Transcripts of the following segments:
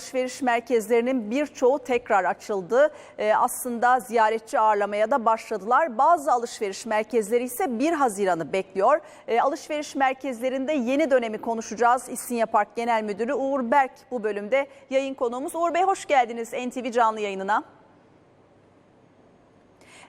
Alışveriş merkezlerinin birçoğu tekrar açıldı. Ee, aslında ziyaretçi ağırlamaya da başladılar. Bazı alışveriş merkezleri ise 1 Haziran'ı bekliyor. Ee, alışveriş merkezlerinde yeni dönemi konuşacağız. İstinye Park Genel Müdürü Uğur Berk bu bölümde yayın konuğumuz. Uğur Bey hoş geldiniz NTV canlı yayınına.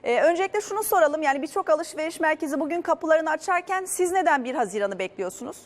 Ee, öncelikle şunu soralım yani birçok alışveriş merkezi bugün kapılarını açarken siz neden 1 Haziran'ı bekliyorsunuz?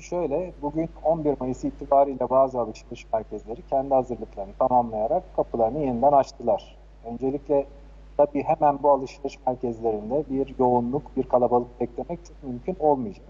Şöyle, bugün 11 Mayıs itibariyle bazı alışveriş merkezleri kendi hazırlıklarını tamamlayarak kapılarını yeniden açtılar. Öncelikle tabii hemen bu alışveriş merkezlerinde bir yoğunluk, bir kalabalık beklemek çok mümkün olmayacak.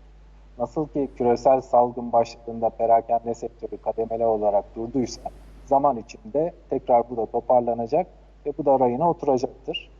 Nasıl ki küresel salgın başladığında perakende sektörü kademeli olarak durduysa zaman içinde tekrar bu da toparlanacak ve bu da rayına oturacaktır.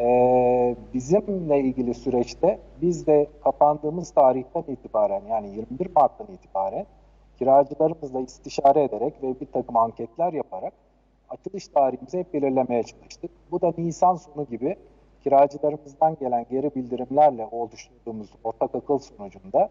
Ee, bizimle ilgili süreçte biz de kapandığımız tarihten itibaren yani 21 Mart'tan itibaren kiracılarımızla istişare ederek ve bir takım anketler yaparak açılış tarihimizi hep belirlemeye çalıştık. Bu da Nisan sonu gibi kiracılarımızdan gelen geri bildirimlerle oluşturduğumuz ortak akıl sonucunda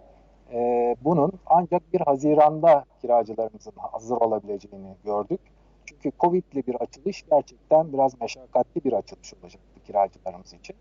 e, bunun ancak 1 Haziran'da kiracılarımızın hazır olabileceğini gördük. Çünkü Covid'li bir açılış gerçekten biraz meşakkatli bir açılış olacaktı kiracılarımız için.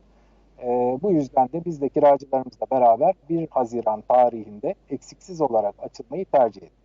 Ee, bu yüzden de biz de kiracılarımızla beraber 1 Haziran tarihinde eksiksiz olarak açılmayı tercih ettik.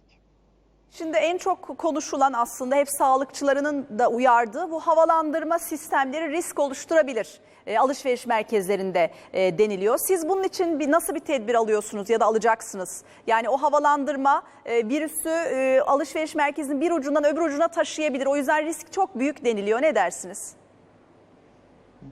Şimdi en çok konuşulan aslında hep sağlıkçılarının da uyardığı bu havalandırma sistemleri risk oluşturabilir. E, alışveriş merkezlerinde e, deniliyor. Siz bunun için bir nasıl bir tedbir alıyorsunuz ya da alacaksınız? Yani o havalandırma e, virüsü e, alışveriş merkezinin bir ucundan öbür ucuna taşıyabilir. O yüzden risk çok büyük deniliyor. Ne dersiniz?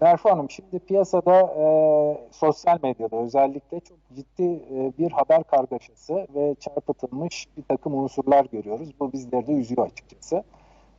Berfu Hanım şimdi piyasada e, sosyal medyada özellikle çok ciddi e, bir haber kargaşası ve çarpıtılmış bir takım unsurlar görüyoruz. Bu bizleri de üzüyor açıkçası.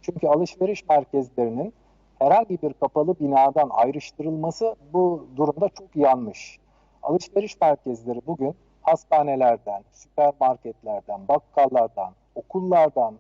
Çünkü alışveriş merkezlerinin herhangi bir kapalı binadan ayrıştırılması bu durumda çok yanlış. Alışveriş merkezleri bugün hastanelerden, süpermarketlerden, bakkallardan, okullardan,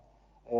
e,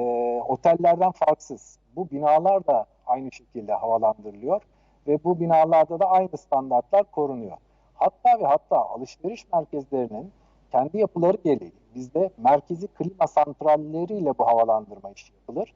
otellerden farksız. Bu binalar da aynı şekilde havalandırılıyor ve bu binalarda da aynı standartlar korunuyor. Hatta ve hatta alışveriş merkezlerinin kendi yapıları gereği bizde merkezi klima santralleriyle bu havalandırma işi yapılır.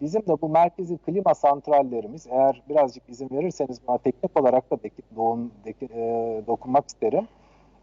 Bizim de bu merkezi klima santrallerimiz eğer birazcık izin verirseniz buna teknik olarak da dek- doğun- dek- e, dokunmak isterim.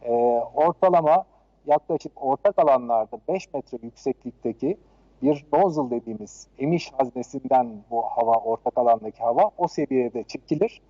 E, ortalama yaklaşık ortak alanlarda 5 metre yükseklikteki bir nozzle dediğimiz emiş haznesinden bu hava, ortak alandaki hava o seviyede çekilir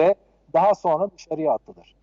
ve daha sonra dışarıya atılır.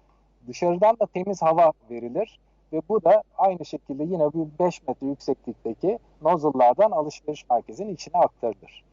Dışarıdan da temiz hava verilir ve bu da aynı şekilde yine bir 5 metre yükseklikteki nozzle'lardan alışveriş merkezinin içine aktarılır.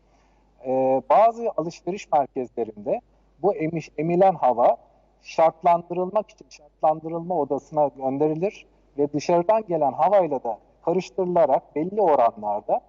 Ee, bazı alışveriş merkezlerinde bu emiş, emilen hava şartlandırılmak için şartlandırılma odasına gönderilir ve dışarıdan gelen havayla da karıştırılarak belli oranlarda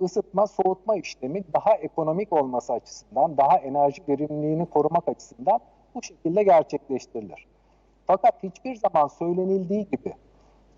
ısıtma, soğutma işlemi daha ekonomik olması açısından, daha enerji verimliliğini korumak açısından bu şekilde gerçekleştirilir. Fakat hiçbir zaman söylenildiği gibi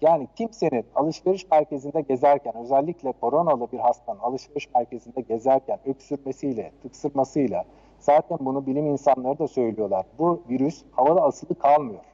yani kimsenin alışveriş merkezinde gezerken özellikle koronalı bir hastanın alışveriş merkezinde gezerken öksürmesiyle, tıksırmasıyla zaten bunu bilim insanları da söylüyorlar. Bu virüs havada asılı kalmıyor.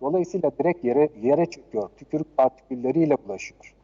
Dolayısıyla direkt yere, yere çıkıyor. Tükürük partikülleriyle bulaşıyor.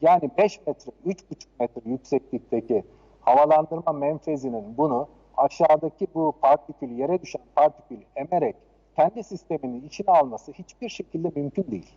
Yani 5 metre, 3,5 metre yükseklikteki havalandırma menfezinin bunu aşağıdaki bu partikül, yere düşen partikül emerek kendi sisteminin içine alması hiçbir şekilde mümkün değil.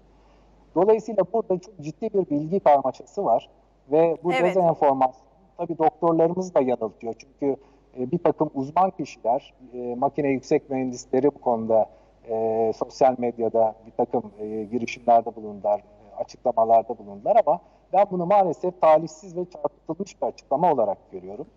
Dolayısıyla burada çok ciddi bir bilgi karmaşası var ve bu Evet. dezenformasyon tabii doktorlarımız da yanıltıyor. Çünkü e, bir takım uzman kişiler, e, makine yüksek mühendisleri bu konuda e, sosyal medyada bir takım girişimlerde bulundular, açıklamalarda bulundular ama ben bunu maalesef talihsiz ve çarpıtılmış bir açıklama olarak görüyorum.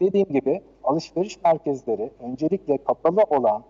Dediğim gibi alışveriş merkezleri öncelikle kapalı olan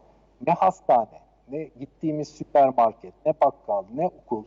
ne hastane, ne gittiğimiz süpermarket, ne bakkal, ne okul,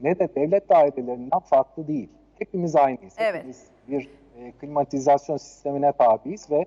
ne de devlet dairelerinden farklı değil. Hepimiz aynıyız. Evet. Hepimiz bir e, klimatizasyon sistemine tabiiz ve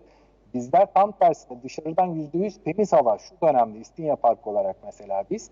bizler tam tersine dışarıdan %100 temiz hava, şu dönemde İstinye Park olarak mesela biz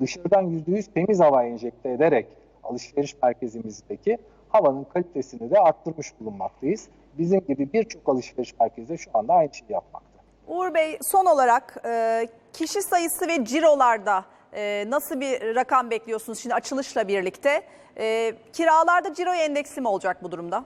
dışarıdan %100 temiz hava enjekte ederek alışveriş merkezimizdeki havanın kalitesini de arttırmış bulunmaktayız. Bizim gibi birçok alışveriş merkezi şu anda aynı şeyi yapmakta. Uğur Bey son olarak e, kişi sayısı ve cirolarda e, nasıl bir rakam bekliyorsunuz şimdi açılışla birlikte? E, kiralarda ciro endeksi mi olacak bu durumda?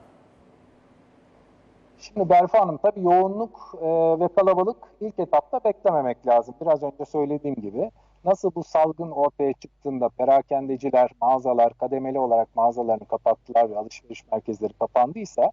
Şimdi Berfu Hanım tabii yoğunluk ve kalabalık ilk etapta beklememek lazım. Biraz önce söylediğim gibi nasıl bu salgın ortaya çıktığında perakendeciler, mağazalar kademeli olarak mağazalarını kapattılar ve alışveriş merkezleri kapandıysa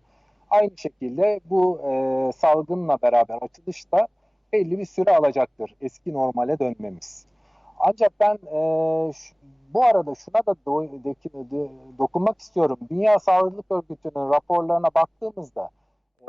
aynı şekilde bu e, salgınla beraber açılışta belli bir süre alacaktır eski normale dönmemiz. Ancak ben e, şu- bu arada şuna da do- de- de- dokunmak istiyorum. Dünya Sağlık Örgütü'nün raporlarına baktığımızda e,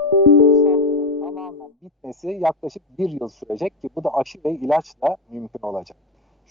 tamamen bitmesi yaklaşık bir yıl sürecek ki bu da aşı ve ilaçla mümkün olacak.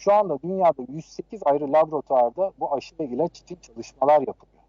Şu anda dünyada 108 ayrı laboratuvarda bu aşı ve ilaç için çalışmalar yapılıyor.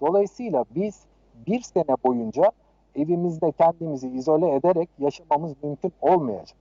Dolayısıyla biz bir sene boyunca evimizde kendimizi izole ederek yaşamamız mümkün olmayacak.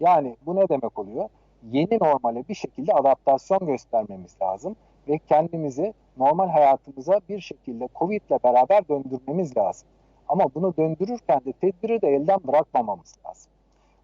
Yani bu ne demek oluyor? Yeni normale bir şekilde adaptasyon göstermemiz lazım ve kendimizi normal hayatımıza bir şekilde Covid ile beraber döndürmemiz lazım. Ama bunu döndürürken de tedbiri de elden bırakmamamız lazım.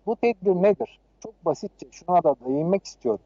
Bu tedbir nedir? Çok basitçe şuna da değinmek istiyorum.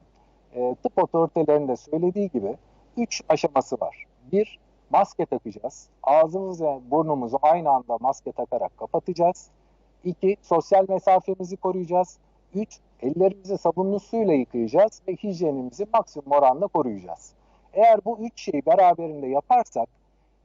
E, tıp otoritelerinin de söylediği gibi 3 aşaması var. Bir, maske takacağız. Ağzımız ve burnumuzu aynı anda maske takarak kapatacağız. İki, sosyal mesafemizi koruyacağız. Üç, ellerimizi sabunlu suyla yıkayacağız ve hijyenimizi maksimum oranda koruyacağız. Eğer bu üç şeyi beraberinde yaparsak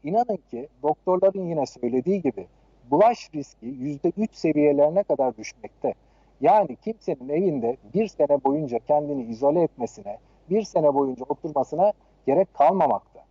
inanın ki doktorların yine söylediği gibi bulaş riski %3 seviyelerine kadar düşmekte. Yani kimsenin evinde bir sene boyunca kendini izole etmesine, bir sene boyunca oturmasına gerek kalmamakta.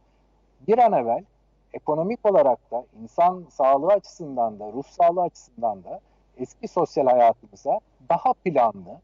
Bir an evvel ekonomik olarak da insan sağlığı açısından da ruh sağlığı açısından da eski sosyal hayatımıza daha planlı,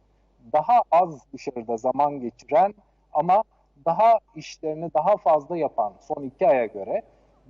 daha az dışarıda zaman geçiren ama daha işlerini daha fazla yapan son iki aya göre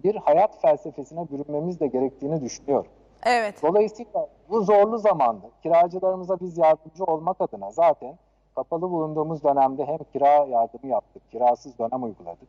bir hayat felsefesine bürünmemiz de gerektiğini düşünüyorum. Evet. Dolayısıyla bu zorlu zamanda kiracılarımıza biz yardımcı olmak adına zaten kapalı bulunduğumuz dönemde hem kira yardımı yaptık, kirasız dönem uyguladık.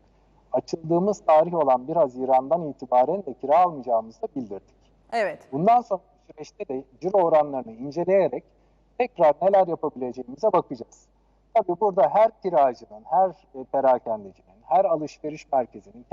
Açıldığımız tarih olan 1 Haziran'dan itibaren de kira almayacağımızı da bildirdik. Evet. Bundan sonra süreçte de ciro oranlarını inceleyerek tekrar neler yapabileceğimize bakacağız. Tabii burada her kiracının, her perakendecinin, her alışveriş merkezinin